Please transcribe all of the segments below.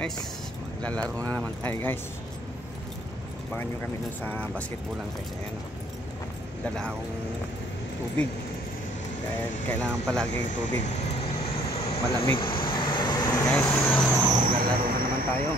guys. Maglalaro na naman tayo guys. Abangan nyo kami dun sa basketball lang guys. Ayan o dala akong tubig. Dahil kailangan palagi yung tubig. Malamig. Ayan guys maglalaro na naman tayo.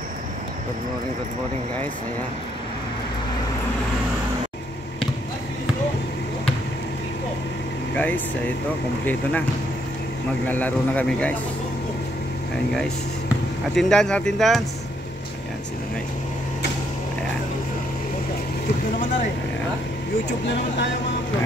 Good morning good morning guys. Ayan. Guys ito kompleto na. Maglalaro na kami guys. Ayan guys attendance attendance ayan sila guys. Ayan. YouTube na naman na rin. ayan. YouTube na naman tayo mga bro.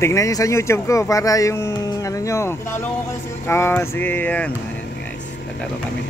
Tingnan nyo sa youtube ko para yung ano nyo Tinalo ko kayo sa YouTube. ah sige yan ayan guys. Lalaro kami.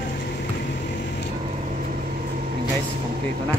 Ayan guys. Kompleto na.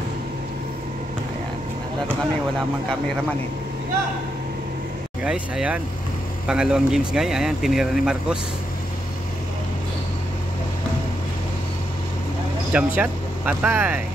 Ayan. Lalaro kami. Wala mang cameraman eh. Guys ayan. Pangalawang games guys. Ayan tinira ni Marcos jump shot patay.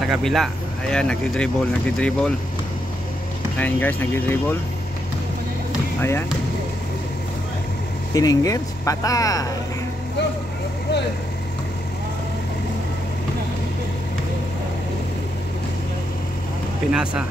Sa kabila ayan nagdi-dribble nagdi-dribble. Ayan guys nagdi-dribble. Ayan. Tiningger patay. Pinasa.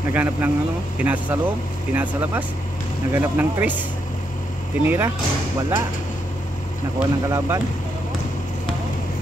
Naghanap ng ano pinasa sa loob pinasa sa labas. Naghanap ng tris tinira? Wala. Nakuha ng kalaban.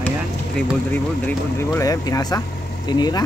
Ayan dribble dribble dribble dribble. Ayan pinasa. Tinira.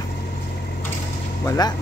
Wala.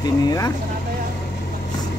Tinira.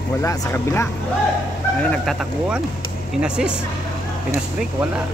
Wala. Sa kabila. Ayan nagtatakbuhan. Pinasis. Pinastrik wala.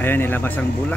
Ayan nilabas ang bula.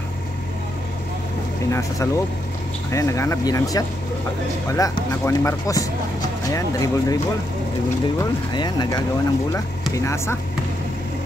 Pinasa sa loob. Ayan naghanap. Ginam shot. Wala. Nakuha ni Marcos ayan dribble dribble. Dribble dribble. Ayan nagagawa ng bula. Pinasa.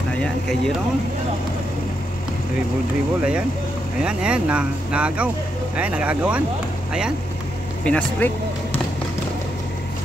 Ayan kay Jerome. Dribble dribble. Ayan. Ayan ayan na naagaw. Ayan nagagawan. Ayan pinasplit.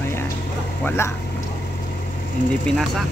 Ayan wala. Hindi pinasa.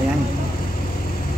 Ayan.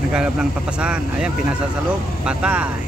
Naghanap ng papasahan. Ayan pinasa sa loob. Patay.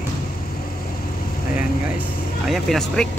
Ayan guys. Ayan pinasprik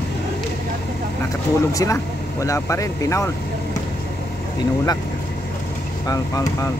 nakatulog sila wala pa rin pinaul tinulak pal pal pal.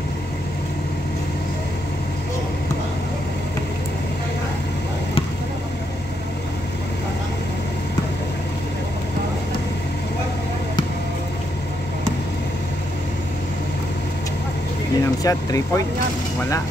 Ginam shot 3 point. Wala.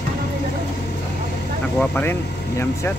Nakuha pa rin ginam shot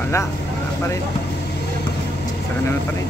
wala. Wala pa rin. Sa kanila pa rin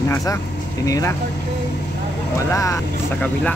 pinasa tinira. Wala sa kabila.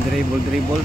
Dribble dribble.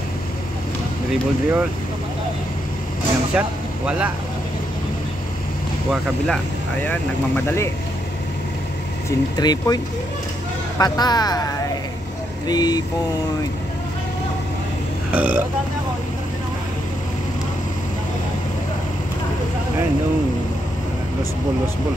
Dribble dribble. Ginam shot? Wala. Kuha kabila. Ayan nagmamadali. Sin 3 point. Patay! 3 point. Ano lost ball lost ball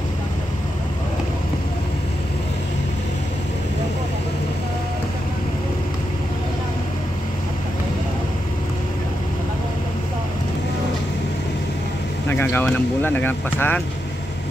nagagawa ng bola naganap pasahan.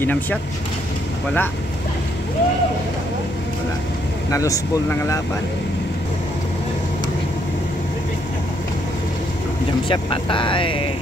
Ginam shot wala. Wala. Na lost ball ng laban. Jump shot patay.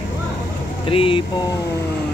3 point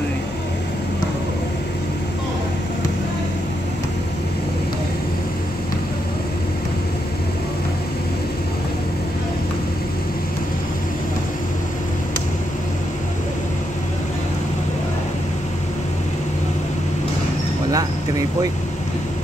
wala 3 point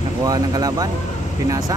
nakuha ng kalaban pinasa.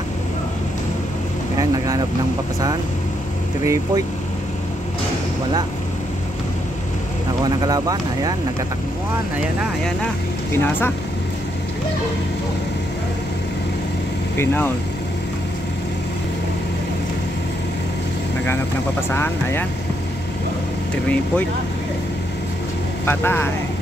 Ayan naghanap ng papasahan. 3 point. Wala. Nakuha ng kalaban ayan nagkatakbuhan ayan na ayan na. Pinasa. Pinaul. Naghanap ng papasahan ayan. 3 point. Patay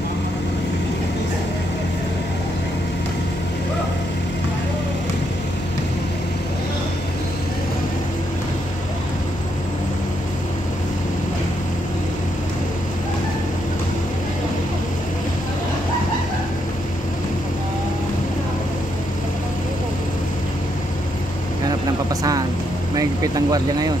hanap ng papasahan. May higpit ang gwardiya ngayon.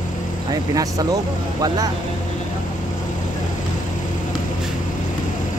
Ayun pinasa sa loob. Wala.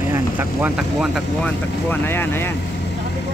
Ayan takbuhan takbuhan takbuhan takbuhan. Ayan ayan.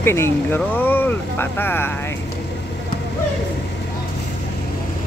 Piningrol. Patay.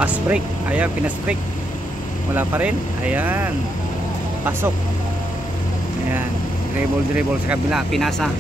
Pass break. Ayan, pinas break. Wala pa rin. Ayan. Pasok. Ayan. Dribble, dribble sa kabila. Pinasa.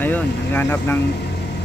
Ayun, naghanap ng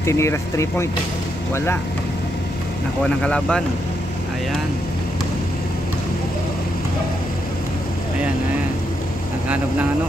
tiniras 3 point. Wala. Nakuha ng kalaban. Ayan. Ayan, ayan. Naghanap ng ano,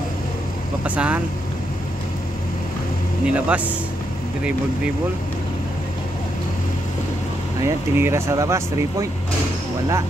papasahan. Nilabas. Dribble, dribble. Ayan, tinira sa labas, 3 point. Wala.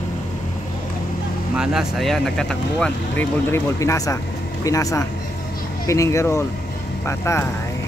Malas, ayan, nagtatakbuhan. Dribble, dribble, pinasa. Pinasa. Piningerol. Patay.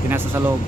Pinasa sa loob.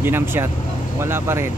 Ginam shot. Wala pa rin.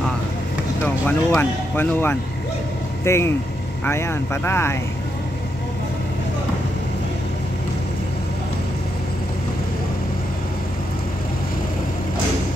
Ah, ito, 101. 101. Ting. Ayan, patay.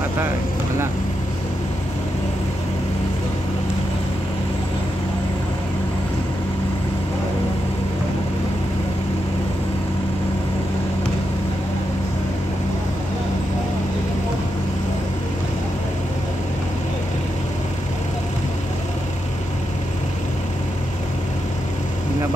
Patay.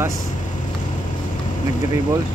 Nilabas. Nag-dribble.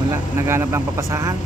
Wala. Naghanap ng papasahan.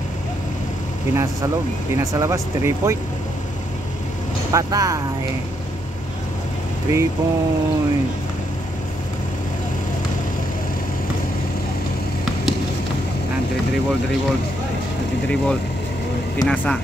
Pinasa sa loob. Pinasa sa labas. 3 point. Patay. 3 point. Dribble, dribble. Dribble. Pinasa.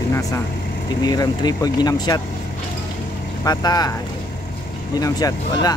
Pinasa. Tiniram 3 point. Ginam shot. Patay. Ginam shot. Wala.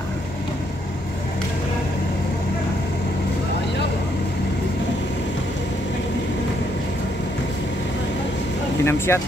Ginam shot.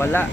Wala.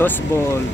Lost ball.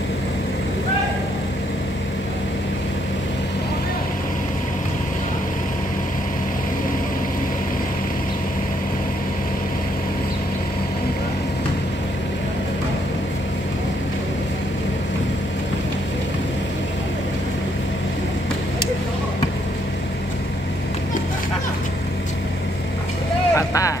Patay.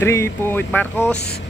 3 point Marcos.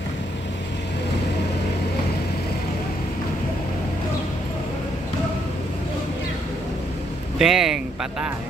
Teng, patay.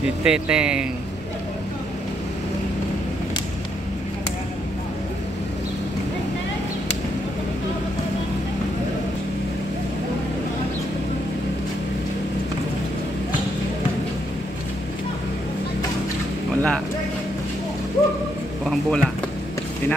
Iteteng.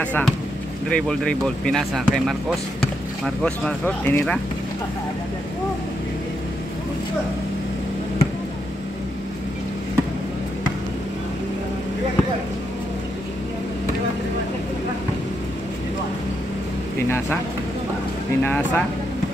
Pinasa. Dribble, dribble. Pinasa kay Marcos. Marcos, Marcos. Tinira. Pinasa. Pinasa.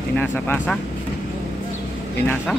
Pinasa pasa. Pinasa.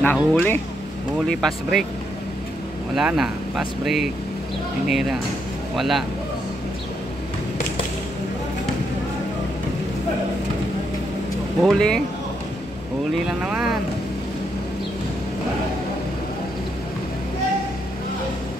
Nahuli. Huli pass break. Wala na. Pass break. Tinira. Wala. Huli. Huli lang naman.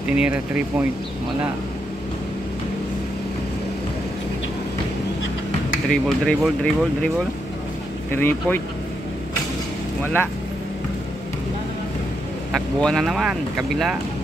Tinira 3 point. Wala. Dribble, dribble, dribble, dribble. 3 point. Wala. Takbuhan na naman. Kabila.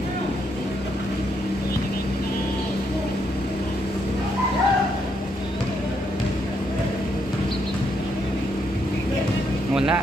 Wala.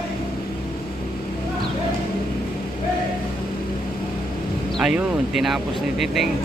Ayun, tinapos ni Titing.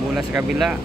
Mula sa kabila.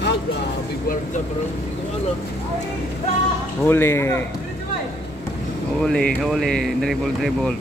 Ah, grabe, gwarda, parang hindi ko alam. Huli. Huli, huli. Dribble, dribble.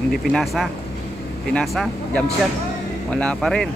Hindi pinasa. Pinasa. Jump shot. Wala pa rin.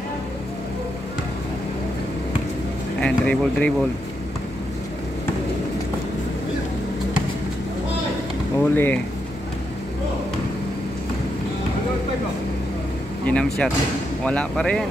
And dribble, dribble. Huli. Ginam shot. Wala pa rin.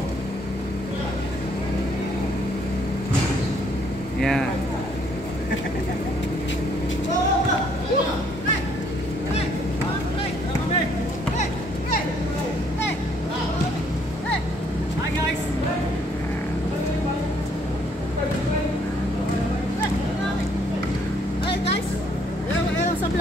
Yeah.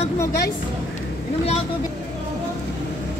Vlog mo guys! Inom lang ako tubig.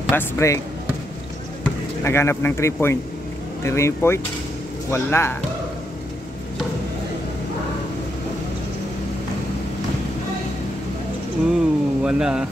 Fast break. Naghanap ng 3 point. 3 point. Wala. Ooh, wala.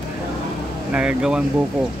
Nagagawang buko.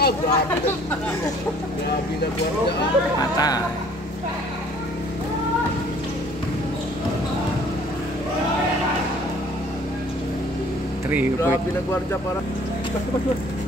Ah, grabe. grabe na gwarda. ah. Mata. Three point. Grabe na gwarda, parang...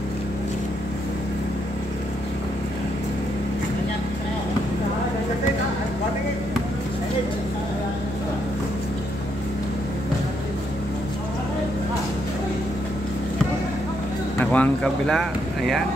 Nakuha ang kabila. Ayan.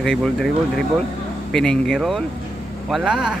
Dribble, dribble, dribble. Pinenggi roll. Wala.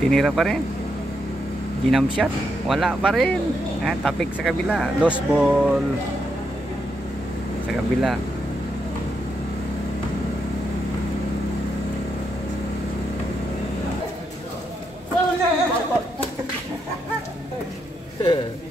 Tinira pa rin. Ginam shot. Wala pa rin. Ayan, tapik sa kabila. Lost ball. Sa kabila. Wala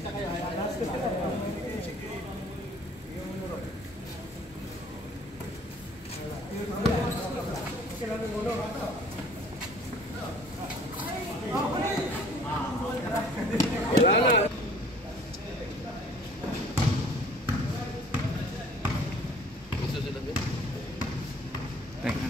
Teka.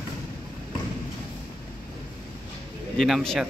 Ginam shot.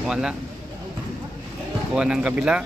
Wala. Kuha ng kabila.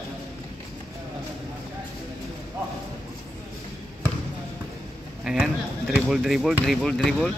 Ayan. Dribble, dribble, dribble, dribble.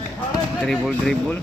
Dribble, dribble.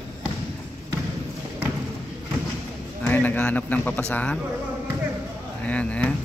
Ayan, naghahanap ng papasahan. Ayan, ayan.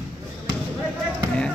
Ayan.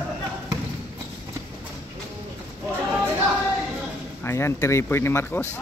Ayan, 3 point ni Marcos.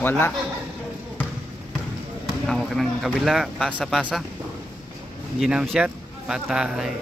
Wala. Hawak ng kabila, pasa-pasa. Ginam shot, patay.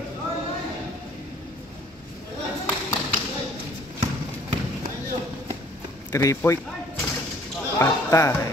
Three point. Patay.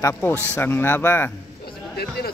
Tapos ang laban. Kasi 30 na,